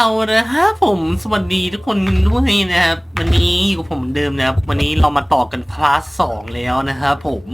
เอาละฮะผมสวัสดีทุกคนด้วยนะครับ วันนี้อยู่กับผมเหมือนเดิมนะครับ วันนี้เรามาต่อกันพาร์ทสองแล้วนะครับผม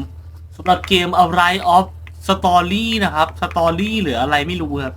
สำหรับเกม Arrive of Story นะครับ Story หรืออะไรไม่รู้ครับ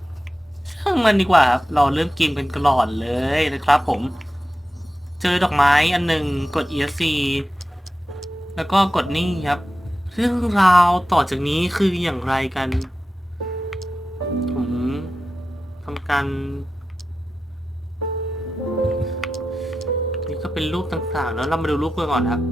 ช่างมันดีกว่าครับ เราเริ่มเกมกันก่อนเลยนะครับผม เจอดอกไม้อันหนึ่งกด ESC แล้วก็กดนี่ครับ เรื่องราวต่อจากนี้คืออย่างไรกัน ผมทำการ ก็เป็นรูปต่างๆ แล้วเรามาดูรูปกันก่อนครับ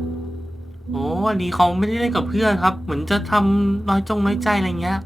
โอ้อันนี้เขาไม่ได้เล่นกับเพื่อนครับ เหมือนจะทำน้อยจงน้อยใจอะไรเงี้ย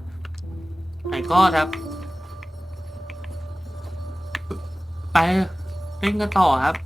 ไหนก็ครับ ไปเล่นกันต่อครับ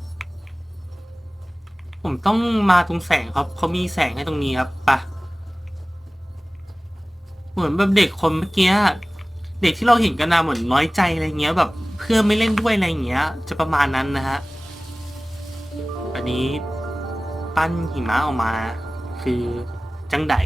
ผมต้องมาตรงแสงครับเขามีแสงให้ตรงนี้ครับไปะเหมือนแบบเด็กคนเมื่อกี้เด็กที่เราเห็นกันนะเหมือนน้อยใจอะไรเงี้ย แบบเพื่อนไม่เล่นด้วยอะไรเงี้ย จะประมาณนั้นนะฮะ อันนี้ปั้นหิมะออกมา คือจังได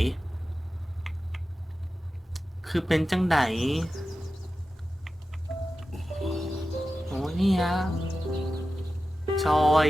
คือเป็นจังไดโอ้นี่ฮะจอย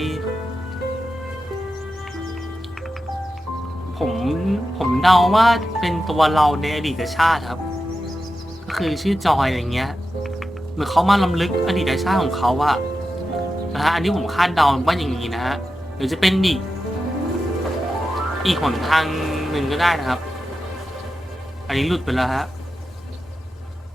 ผมผมเดาว่าเป็นตัวเราในอดีตชาติครับ ก็คือชื่อจอยอะไรเงี้ย เหมือนเขามาลำลึกอดีตชาติของเขาอะนะฮะ อันนี้ผมคาดเดาว่าอย่างนี้นะฮะ หรือจะเป็นอีกอีกหนทางหนึ่งก็ได้นะครับ อันนี้หลุดไปแล้วฮะ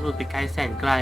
หลุดไปไกลแสนไกล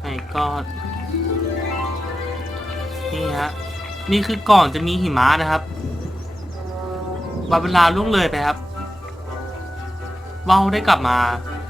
ไอ้ก็นี่ฮะ นี่คือก่อนจะมีหิมะนะครับวันเวลาล่วงเลยไปครับว่าวได้กลับมา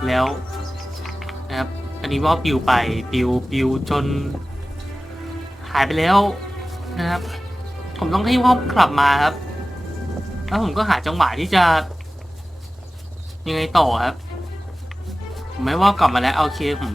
แล้วนะครับ อันนี้ว่าปิวไปปิวปิวจน หายไปแล้วนะครับ ผมต้องให้ว่าวกลับมาครับ แล้วผมก็หาจังหวะที่จะ ยังไงต่อครับผมไม่ว่ากลับมาแล้วโอเคผม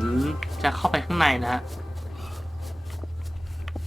จะเข้าไปข้างในนะฮะ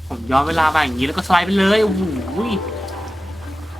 ผมย้อนเวลามาอย่างนี้แล้วก็สไลด์ไปเลยโอ้โห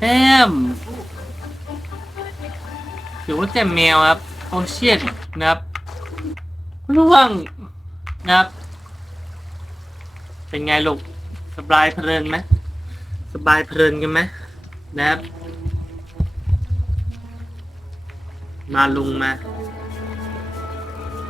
แอมหรือว่าแจมแมวครับโอเชียนนะครับ ล่วงนะครับ เป็นไงลูกสบายเพลินไหมสบายเพลินกันไหมนะครับ มาลุงมา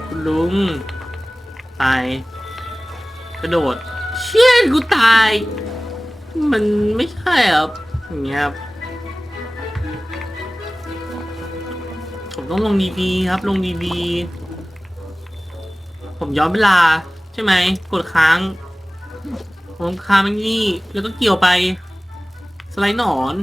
คุณลุง ตาย กระโดด เชี่ยกูตาย มันไม่ใช่ครับอย่างเงี้ยครับผมต้องลงดีๆครับ ลงดีๆ ผมย้อนเวลา ใช่ไหมกดค้าง ผมค้างมันนี่แล้วก็เกี่ยวไป สไลด์หนอน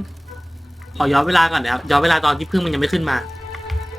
ขอย้อนเวลาก่อนนะครับย้อนเวลาตอนที่พึ่งมันยังไม่ขึ้นมา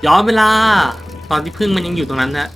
ย้อนเวลา ตอนที่พึ่งมันยังอยู่ตรงนั้นนะ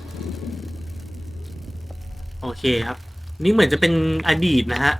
โอเคครับ นี่เหมือนจะเป็นอดีตนะฮะ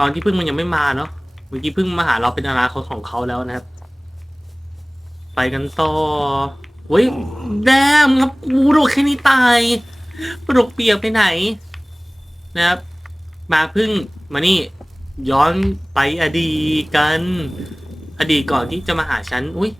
ตอนที่พึ่งมันยังไม่มาเนาะเมื่อกี้พึ่งมาหาเราเป็นอนาคตของเขาแล้วนะครับ ไปกันต่อเฮ้ยแดมครับกูโดดแค่นี้ตาย ปลุกเปียกไปไหน นะครับ มาพึ่งมานี่ ย้อนไปอดีตกัน อดีตก่อนที่จะมาหาฉัน อุ้ย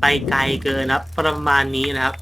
ไปไกลเกินครับ ประมาณนี้นะครับ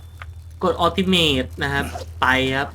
กดอัลติเมทนะครับ ไปครับ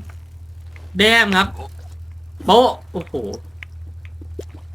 แดมครับ โป๊ะโอ้โห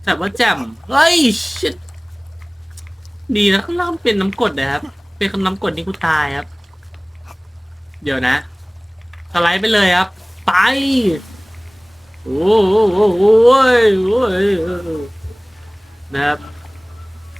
แต่ว่าแจ่มเฮ้ยชิตดีนะข้างล่างเป็นน้ำกรดนะครับ เป็นคำน้ำกรดนี่กูตายครับ เดี๋ยวนะ สไลด์ไปเลยครับ ไปโอ้โหโอ้โหโอ้ยนะครับ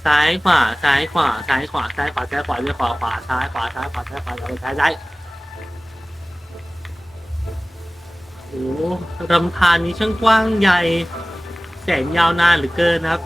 ซ้ายขวาซ้ายขวาซ้ายขวาซ้ายขวาซ้ายขวาเรื่อยขวาขวาซ้ายขวาซ้ายขวาซ้ายขวาซ้ายซ้ายซ้ายโอ้รำธารนี้ช่างกว้างใหญ่ แสนยาวนานเหลือเกินนะครับ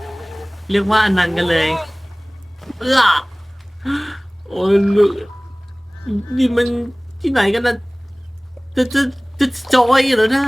เรียกว่าอนันต์กันเลย เอื้อโอ้ยนี่มันที่ไหนกันนะ จะจะจะจอยเหรอนะ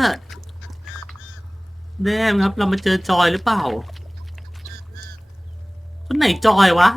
แดมครับ เรามาเจอจอยหรือเปล่า คนไหนจอยวะ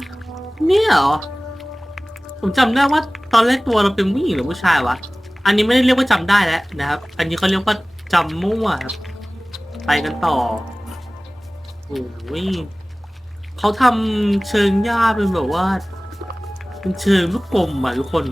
เนี่ยเหรอ ผมจำได้ว่าตอนแรกตัวเราเป็นผู้หญิงหรือผู้ชายวะ อันนี้ไม่ได้เรียกว่าจำได้แล้วนะครับ อันนี้เขาเรียกว่าจำมั่วครับ ไปกันต่อ โอ้ยเขาทำเชิงหญ้าเป็นแบบว่า เป็นเชิงลูกกลมอะทุกคน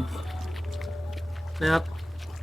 นะครับ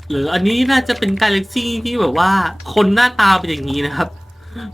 หรืออันนี้น่าจะเป็นกาแล็กซี่ที่แบบว่าคนหน้าตาเป็นอย่างนี้นะครับ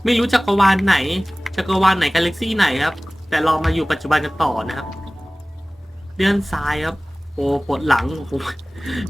ไม่รู้จักรวาลไหนจักรวาลไหนกาแล็กซี่ไหนครับ แต่เรามาอยู่ปัจจุบันกันต่อนะครับ เลื่อนซ้ายครับ โอ้ปวดหลังโอ้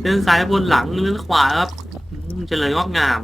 เลื่อนซ้ายปวดหลังเลื่อนขวาครับอืมเจริญงอกงาม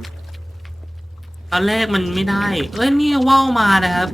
ตอนแรกมันไม่ได้ เอ้ยนี่ว่าวมานะครับ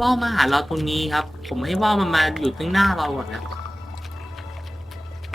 ว่าวมาหาเราตรงนี้ครับ ผมให้ว่าวมันมาอยู่ข้งหน้าเราก่อนนะ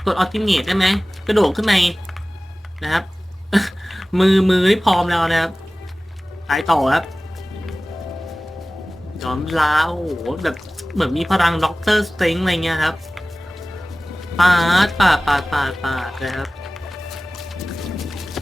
กดออติเมตได้ไหมกระโดดขึ้นไป นะครับ มือมือที่พร้อมแล้วนะครับไปต่อครับย้อมล้าโอ้โหแบบเหมือนมีพลังด็อกเตอร์สเตงอะไรเงี้ยครับปาดปาดปาดปาดปาดนะครับ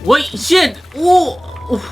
เว้ยเชิดโอ้โอ้โห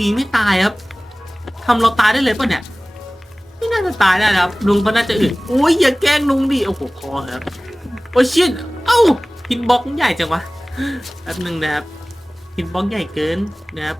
ดีไม่ตายครับทำเราตายได้เลยป่ะเนี่ยไม่น่าจะตายได้นะครับลุงก็น่าจะอึดโอ้ยอย่าแกล้งลุงดิโอ้โหคอครับโอ้ยชิดเอ้าหินบล็อกใหญ่จังวะ แป๊บหนึ่งนะครับหินบล็อกใหญ่เกินนะครับ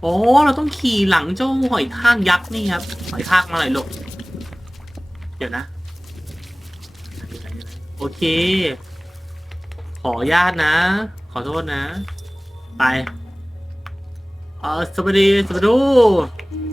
โอ้เราต้องขี่หลังเจ้าหอยทากยักษ์นี่ครับหอยทากมาหน่อยลูกเดี๋ยวนะ โอเค ขอญาตนะ ขอโทษนะ ไปเออสวัสดีสวัสดี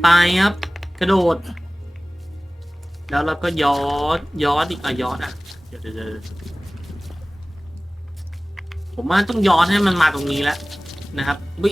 ไปครับ กระโดด แล้วเราก็ย้อนย้อนอีกอะย้อนอะ เดี๋ยวเดี๋ยว ผมว่าต้องย้อนให้มันมาตรงนี้แล้วนะครับวิ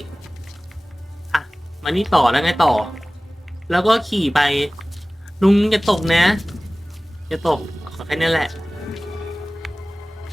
อะมานี่ต่อแล้วไงต่อ แล้วก็ขี่ไปลุงอย่าตกนะอย่าตกขอแค่นี้แหละ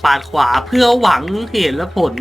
ปาดขวาเพื่อหวังเหตุและผล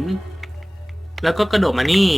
แล้วก็กระโดดมานี่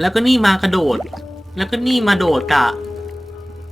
แล้วก็นี่มากระโดด แล้วก็นี่มาโดดกะ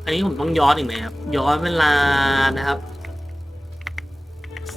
อันนี้ผมต้องย้อนอีกไหมครับ ย้อนเวลานะครับ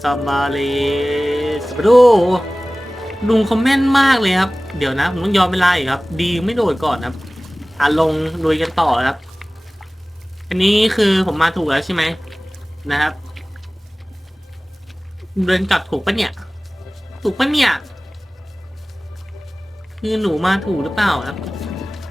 สมาเลสปาดูลุงเขาแม่นมากเลยครับ เดี๋ยวนะผมต้องยอนเวลาอีกครับ ดีไม่โดดก่อนครับอะลงลุยกันต่อครับ อันนี้คือผมมาถูกแล้วใช่ไหมนะครับ เดินกลับถูกปะเนี่ย ถูกปะเนี่ย คือหนูมาถูกหรือเปล่าครับ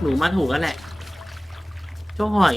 หนูมาถูกแล้วแหละ เจ้าหอย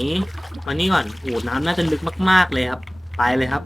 มานี่ก่อนโอ้น้ำน่าจะลึกมาก ๆเลยครับ ไปเลยครับ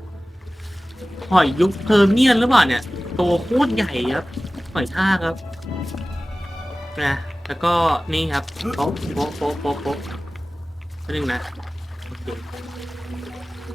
หอยยุคเพอร์เมียนหรือเปล่าเนี่ยตัวโคตรใหญ่ครับหอยทากครับนะแล้วก็นี่ครับโป๊ะโป๊ะโป๊ะโป๊ะโป๊ะนิดนึงนะ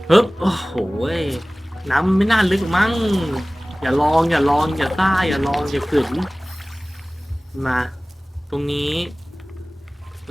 เฮ้ยโอ้โหน้ำไม่น่าลึกหรอกมั้งอย่าลองอย่าลองอย่าซ่าอย่าลองอย่าขืนมา ตรงนี้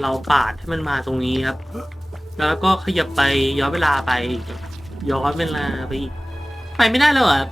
เราปาดให้มันมาตรงนี้ครับ แล้วก็ขยับไปย้อนเวลาไป ย้อนเวลาไปอีก ไปไม่ได้แล้วเหรอะ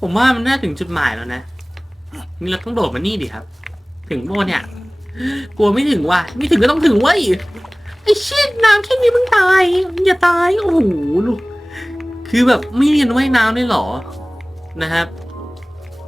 ผมว่ามันน่าถึงจุดหมายแล้วนะ นี่เราต้องโดดมานี่ดิครับ ถึงโบเนี่ย กลัวไม่ถึงว่ะ ไม่ถึงก็ต้องถึงเว้ย ไอ้เชิดน้ำแค่นี้มึงตาย อย่าตาย โอ้โหลูก คือแบบไม่เรียนว่ายน้ำเลยหรอ นะครับ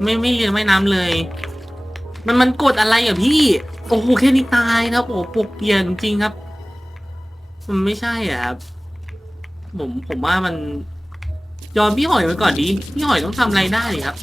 ไม่ไม่เรียนว่ายน้ำเลย มันมันกดอะไรอะพี่ โอ้โหแค่นี้ตายนะครับ โอ้ปวกเปียกจริงครับ มันไม่ใช่อะครับ ผมผมว่ามัน ยอมพี่หอยไปก่อนดีพี่หอยต้องทำอะไรได้ครับ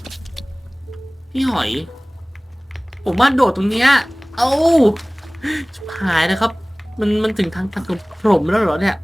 พี่หอย ผมว่าโดดตรงเนี้ย เอาชิบหายนะครับ มันมันถึงทางตัดกับผมแล้วเหรอเนี่ย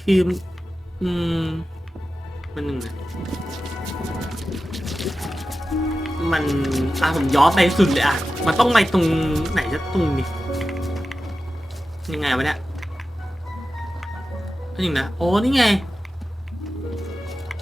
คืออืม มันหนึ่งนะมันอะผมย้อนไปสุดเลยอะ มันต้องไปตรงไหนจะตรงนี้ยังไงวะเนี่ยนี่นะ โอ้ นี่ไง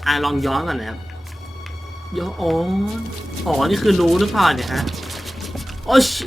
อะลองย้อนก่อนนะครับย้อนอ๋ออ๋อนี่คือรู้หรือเปล่าเนี่ยฮะโอ้ชิ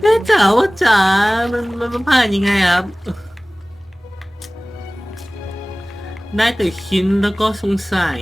แม่จ๋าว่าจ๋ามันมันมันผ่านยังไงครับ ได้แต่คิดแล้วก็สงสัย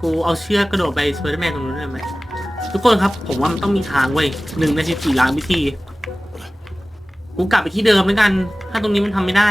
กูเอาเชือกกระโดดไปสไปเดอร์แมนตรงนู้นได้ไหมทุกคนครับ ผมว่ามันต้องมีทางเว้ยหนึ่งในสิบสี่ล้านวิธี กูกลับไปที่เดิมแล้วกัน ถ้าตรงนี้มันทำไม่ได้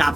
กลับ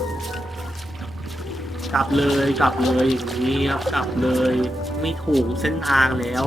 กลับเลยกลับเลยอย่างนี้ครับกลับเลย ไม่ถูกเส้นทางแล้ว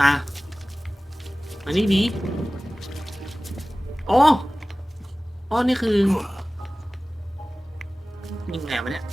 ตาอันนี้ดีอ๋ออ๋อนี่คือยังไงวะเนี่ย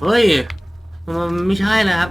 เฮ้ย มันไม่ใช่แล้วครับ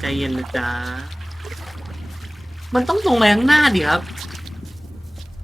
ใจเย็นนะจ๊ะ มันต้องตรงไปข้างหน้าดิครับ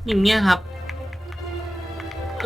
อย่างเงี้ยครับ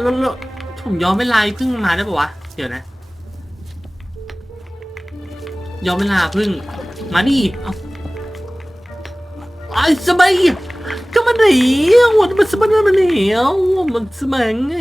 แล้วแล้วผมย้อนเวลาพิ่งมาได้ปะวะ เดี๋ยวนะ ย้อนเวลาพิ่ง มาดิเอาไอ้สมัยก็มาไหนวันมันสมัยมันเหนียวมันสมัยไง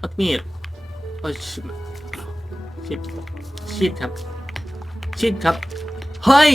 อัดเมียดโอ้ชิบชิดชิดครับ ชิดครับ เฮ้ย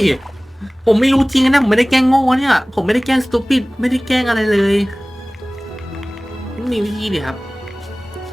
ผมไม่รู้จริงนะ ผมไม่ได้แกล้งโง่เนี่ย ผมไม่ได้แกล้งสตูปิด ไม่ได้แกล้งอะไรเลยไม่มีวิธีดิครับ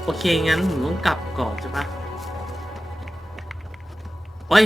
โอเค งั้นผมต้องกลับก่อนใช่ปะเฮ้ย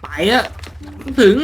ไปอะถึง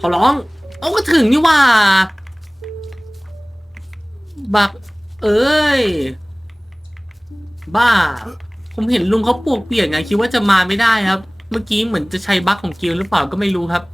ขอร้อง เอาก็ถึงนี่ว่า บัก เอ้ย บ้า ผมเห็นลุงเขาปวกเปียกไงคิดว่าจะมาไม่ได้ครับ เมื่อกี้เหมือนจะใช้บั๊กของกิลหรือเปล่าก็ไม่รู้ครับ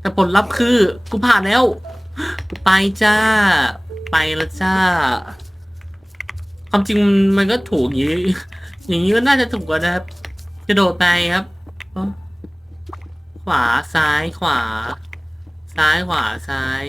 แต่ผลลัพธ์คือกูผ่านแล้ว ไปจ้า ไปแล้วจ้า ความจริงมันก็ถูกอย่างนี้อย่างนี้ก็น่าจะถูกกว่านะครับกระโดดไปครับ ขวาซ้ายขวา ซ้ายขวาซ้าย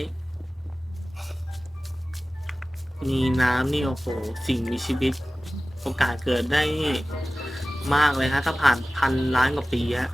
มีน้ำนี่โอ้โหสิ่งมีชีวิต โอกาสเกิดได้ มากเลยฮะถ้าผ่านพันล้านกว่าปีฮะ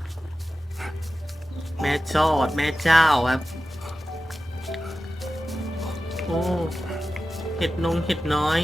แม่จอดแม่เจ้าครับ โอ้เห็ดนงเห็ดน้อย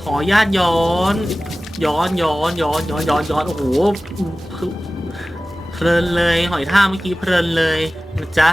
ขอญาตย้อน ย้อนย้อนย้อนย้อนย้อนย้อนโอ้โหเพลินเลย หอยท่าเมื่อกี้เพลินเลยนะจ๊ะ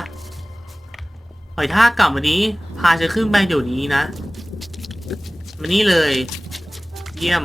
หอยท่ากกลับมานี้ พาจะขึ้นไปเดี๋ยวนี้นะมานี่เลย เยี่ยม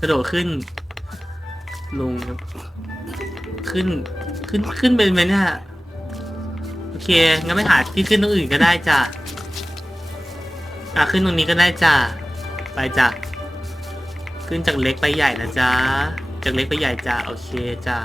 กระโดดขึ้น ลงครับ ขึ้น ขึ้น ขึ้นเป็นไหมเนี่ย โอเค งั้นไปหาที่ขึ้นตรงอื่นก็ได้จ้ะ อะ ขึ้นตรงนี้ก็ได้จ้ะ ไปจ้ะ ขึ้นจากเล็กไปใหญ่นะจ๊ะ จากเล็กไปใหญ่จ้ะ โอเคจ้ะ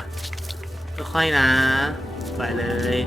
ค่อยๆนะ ไปเลย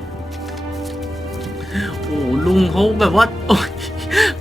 โอ้ลุงเขาแบบว่า โอ้ย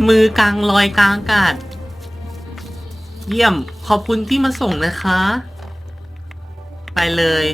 มือกลางลอยกลางอากาศ เยี่ยม ขอบคุณที่มาส่งนะคะ ไปเลย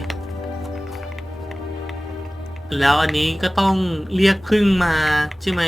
แล้วอันนี้ก็ต้องเรียกพึ่งมาใช่ไหม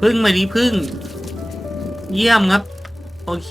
พึ่งมาดิพึ่ง เยี่ยมครับ โอเค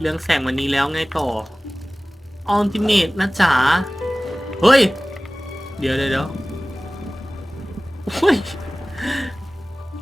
เรื่องแสงวันนี้แล้วไงต่ออ l ติเม e นะจ๋า เฮ้ย เดี๋ยวเดี๋ยวเดี๋ยวโอ้ย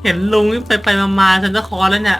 เห็นลุงไปไปมามาซันตาคอแล้วเนี่ย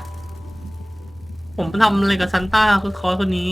ผมทำอะไรกับซันต้าคือคอคนนี้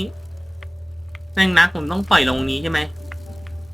แม่งนักผมต้องปล่อยลงนี้ใช่ไหม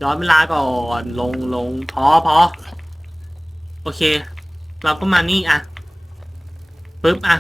ย้อนเวลาก่อนลงลงพอพอโอเค เราก็มานี่อะปึ๊บอะ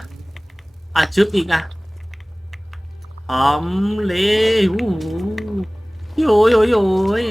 อะชึบอีกอะหอมเลยอู้หูโยโยโยย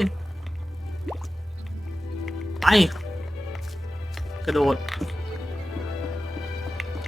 ไปกระโดด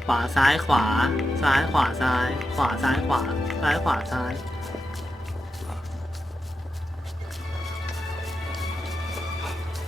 ขวาซ้ายขวา ซ้ายขวาซ้าย ขวาซ้ายขวา ซ้ายขวาซ้าย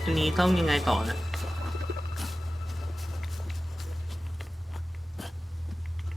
อันนี้ต้องยังไงต่อนะ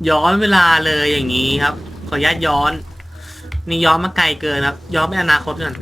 ย้อนเวลาเลยอย่างนี้ครับ ขออนุญาตย้อน นี่ย้อนมาไกลเกินครับ ย้อนไปอนาคตกัน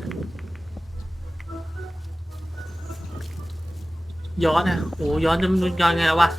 ย้อนนะโอ้ย้อนจะม่รู้ย้อนไงแล้ววะ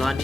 ร้อน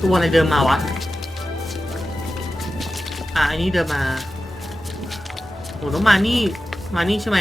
ตัวอะไรเดินมาวะ อะอันนี้เดินมาโอ้ต้องมานี่ มานี่ใช่ไหม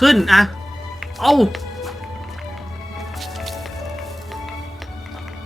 ขึ้นอะ เอ้า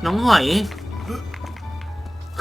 น้องหอย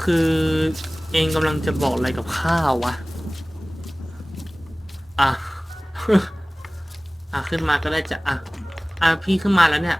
คือเองกำลังจะบอกอะไรกับข้าววะ อะ อะ ขึ้นมาก็ได้จะอะ อะพี่ขึ้นมาแล้วเนี่ย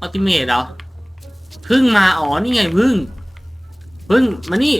อัลติเมทเหรอพึ่งมาอ๋อนี่ไงพึ่งพึ่งมานี่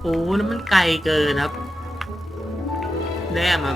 โอ้แล้วมันไกลเกินครับแด้มา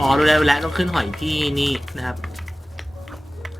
อ๋อดูแล้วแล้วต้องขึ้นหอยที่นี่นะครับ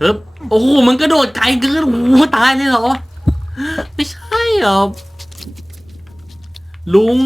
ฮึบโอ้โหมันกระโดดไกลเกินโอ้ตายเลยเหรอ ไม่ใช่เหรอลุง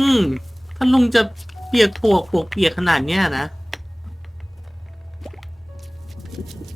ถ้าลุงจะเปียกปวกปวกเปียกขนาดเนี้ยนะ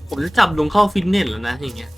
ผมจะจับลุงเข้าฟิตเนสแล้วนะอย่างเงี้ย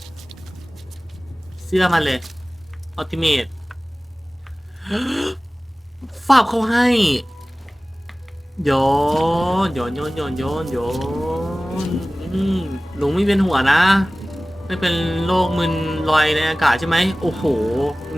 เสื้อมาเลยอัลติเมทฝากเขาให้โยนโยนโยนโยนโยนยนอืมลุงไม่เป็นหัวนะ ไม่เป็นโรคมึนลอยในอากาศใช่ไหมโอ้โห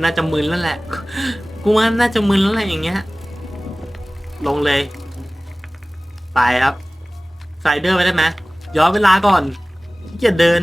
น่าจะมึนแล้วแหละ กูว่าน่าจะมึนแล้วแหละอย่างเงี้ย ลงเลย ไปครับ สไลเดอร์ไปได้ไหม ย้อนเวลาก่อนขี้เกียจเดิน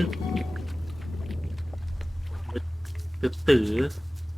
ตือตือ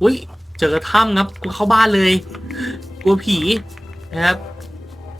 อุ้ย เจอกระถ้ำครับกูเข้าบ้านเลย กลัวผีนะครับ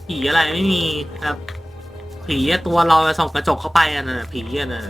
ผีอะไรไม่มีครับ ผีตัวเราส่องกระจกเข้าไปอะนะผีอะนะ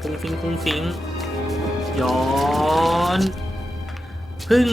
ฟุ้งฟิงฟุ้งฟิงย้อนพึ่ง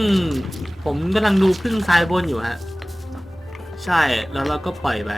ผมกำลังดูพึ่งซ้ายบนอยู่ฮะ ใช่แล้วเราก็ปล่อยไป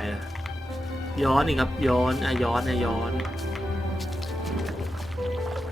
ย้อนนี่ครับ ย้อนอะย้อนอะย้อน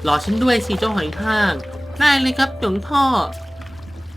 รอฉันด้วยสิเจ้าหอยทากได้เลยครับหลวงพ่อ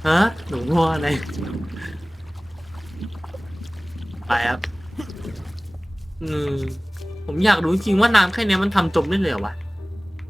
ฮะหลวงพ่ออะไรไปครับ อืม ผมอยากรู้จริงว่าน้ำแค่นี้มันทำจมได้เลยเหรอวะ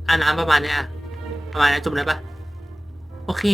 อะน้ำประมาณเนี้ยอะประมาณนี้จมได้ปะโอเค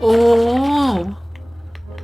โอ้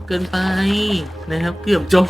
เกินไปนะครับ เกือบจม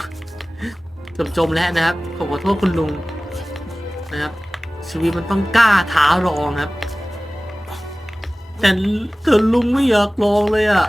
กือบจมแล้วนะครับผมขอโทษคุณลุงนะครับ ชีวิตมันต้องกล้าท้าลองครับ แต่เธอลุงไม่อยากลองเลยอะ่ะ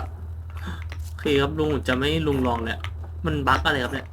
โอเคครับลุงจะไม่ลุงลองแหล้วมันบั๊กอะไรครับเนี่ย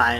ตาย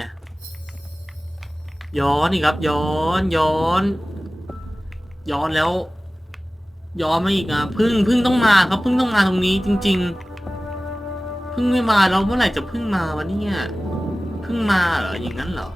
ย้อนอีกครับ ย้อนย้อน ย้อนแล้ว ย้อนมาอีกอะพึ่งพึ่งต้องมาครับพึ่งต้องมาตรงนี้จริง ๆ พึ่งไม่มาแล้วเมื่อไหร่จะพึ่งมาวะเนี่ย พึ่งมาเหรอ อย่างนั้นเหรอ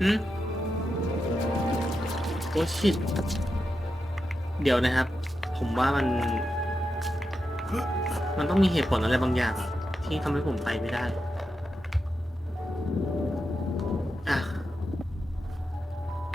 หืมโอ้ชิตเดี๋ยวนะครับ ผมว่ามัน มันต้องมีเหตุผลอะไรบางอย่าง ที่ทำให้ผมไปไม่ได้อะ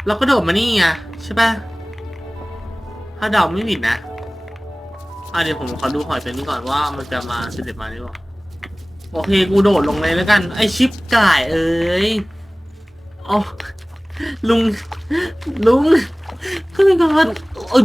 เราก็โดดมานี่ไงใช่ปะถ้าเดาไม่ผิดนะอะเดี๋ยวผมขอดูหอยเป็นนี้ก่อนว่ามันจะมาเสด็จมาหรือเปล่า โอเค กูโดดลงเลยแล้วกัน ไอชิปก่ายเอ้ยเอาลุง ลุงขึ้นก่อนโอ้ย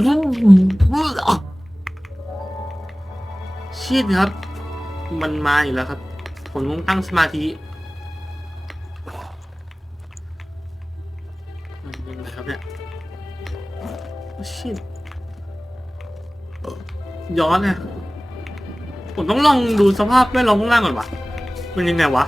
ชิดครับ มันมาอีกแล้วครับ ผมต้องตั้งสมาธิมันยังไงครับเนี่ยชิดย้อนนะ ผมต้องลองดูสภาพแวดล้อมข้างล่างก่อนวะมันยังไงวะ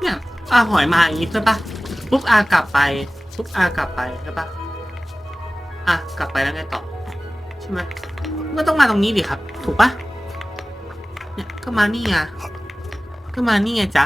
เนี่ยอาหอยมาอย่างงี้ใช่ปะปุ๊บอากลับไปปุ๊บอากลับไปใช่ปะอะกลับไปแล้วไงต่อใช่ไหมก็ต้องมาตรงนี้ดิครับ ถูกปะเนี่ยก็มานี่ไงก็มานี่ไงจ๊ะ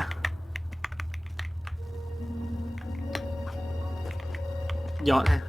ย้อนฮะ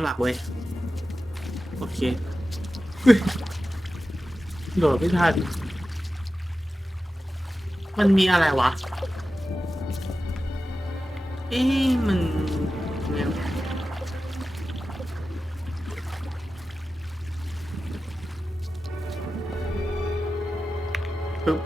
งกลับไปตั้งหลักเว้ย โอเคเฮ้ยโดดไม่ทัน มันมีอะไรวะ เอ๊ะมันเนี่ยปึ๊บ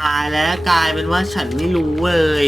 ตายแล้วกลายเป็นว่าฉันไม่รู้เลย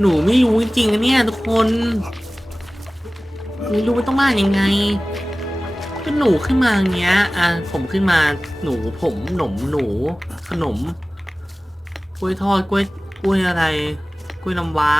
หนูไม่รู้จริงๆนะเนี่ยทุกคน ไม่รู้ว่าต้องมาอยังไงก็หนูขึ้นมาอย่างเงี้ย อะผมขึ้นมาหนูผมหนมหนู ขนมกล้วยทอดกล้วยกล้วยอะไรกล้วยน้ำว้า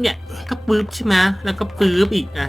เนี่ยก็ปื๊บใช่ไหมแล้วก็ปื๊บอีกอะ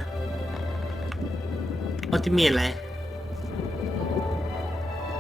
อัลติเมทอะไร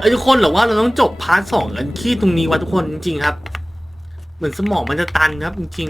อ้ทุกคนหรอว่าเราต้องจบพาร์ทสองกันที่ตรงนี้วะทุกคนจริงๆครับ เหมือนสมองมันจะตันครับ จริง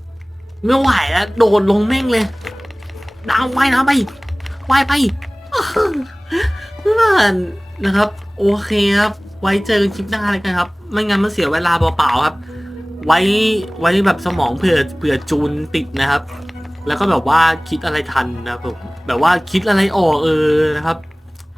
ๆไม่ไหวแล้วโดดลงแม่งเลยดาวว่ายน้ำไปว่ายไปเพื่นนะครับ โอเคครับ ไว้เจอกันคลิปหน้าเลยกันครับ ไม่งั้นมันเสียเวลาเปล่าๆครับ ไว้ไว้แบบสมองเผื่อเผื่อจูนติดนะครับ แล้วก็แบบว่าคิดอะไรทันนะครับผมแบบว่าคิดอะไรออกเออนะครับ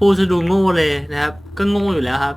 พูดจะดูโง่เลยนะครับ ก็โง่อยู่แล้วครับ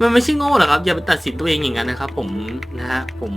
มันไม่ใช่โง่หรอกครับ อย่าไปตัดสินตัวเองอย่างนั้นนะครับ ผมนะฮะผม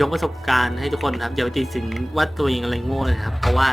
ยกประสบการณ์ให้ทุกคนครับอย่าไปตัดสินว่าตัวเองอะไรโง่เลยครับ เพราะว่า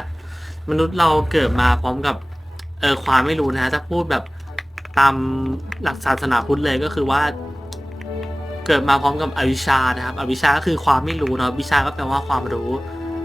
มนุษย์เราเกิดมาพร้อมกับเออความไม่รู้นะฮะถ้าพูดแบบตามหลักศาสนาพุทธเลยก็คือว่า เกิดมาพร้อมกับอวิชชานะครับ อวิชชาก็คือความไม่รู้เนาะวิชาก็แปลว่าความรู้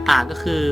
อ่าก็คือ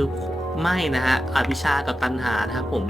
ไม่นะฮะอวิชชากับตัณหานะครับผม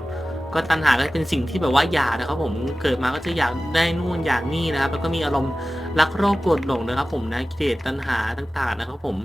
ก็ตัณหาก็เป็นสิ่งที่แบบว่าอยากนะครับ ผมเกิดมาก็จะอยากได้นู่นอยากนี่นะครับ แล้วก็มีอารมณ์รักโรคโกรธหลงนะครับ ผมนะกิเลสตัณหาต่างๆนะครับ ผม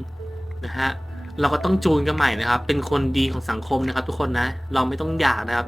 นะฮะเราก็ต้องจูนกันใหม่นะครับ เป็นคนดีของสังคมนะครับ ทุกคนนะ เราไม่ต้องอยากนะครับ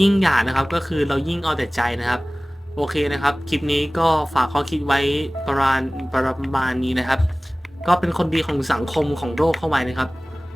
ยิ่งอยากนะครับก็คือเรายิ่งเอาแต่ใจนะครับ โอเคนะครับ คลิปนี้ก็ฝากข้อคิดไว้ประมาณประมาณนี้นะครับ ก็เป็นคนดีของสังคมของโลกเข้าไว้นะครับ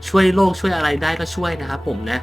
ช่วยโลกช่วยอะไรได้ก็ช่วยนะครับ ผมนะ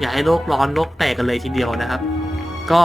อย่าให้โลกร้อนโลกแตกกันเลยทีเดียวนะครับ ก็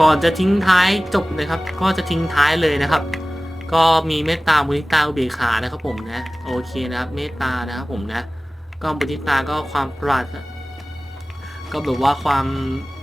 ก่อนจะทิ้งท้ายจบนะครับ ก็จะทิ้งท้ายเลยนะครับ ก็มีเมตตามุทิตาอุเบกขานะครับ ผมนะโอเคนะครับ เมตตานะครับผมนะ ก็มุทิตาก็ความปรารถก็แบบว่าความ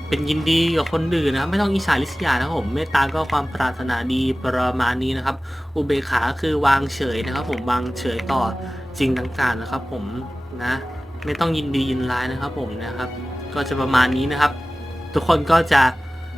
เป็นยินดีกับคนอื่นนะครับไม่ต้องอิจฉาริษยานะครับผมเมตตาก็ความปรารถนาดีประมาณนี้นะครับ อุเบกขาคือวางเฉยนะครับ ผมวางเฉยต่อจริงต่างๆนะครับ ผมนะ ไม่ต้องยินดียินร้ายนะครับผมนะครับ ก็จะประมาณนี้นะครับ ทุกคนก็จะ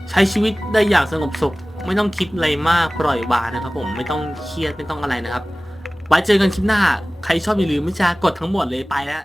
ใช้ชีวิตได้อย่างสงบสุข ไม่ต้องคิดอะไรมากปล่อยวางนะครับ ผมไม่ต้องเครียดไม่ต้องอะไรนะครับ ไว้เจอกันคลิปหน้า ใครชอบอย่าลืมไม่จะกดทั้งหมดเลยไปแล้ว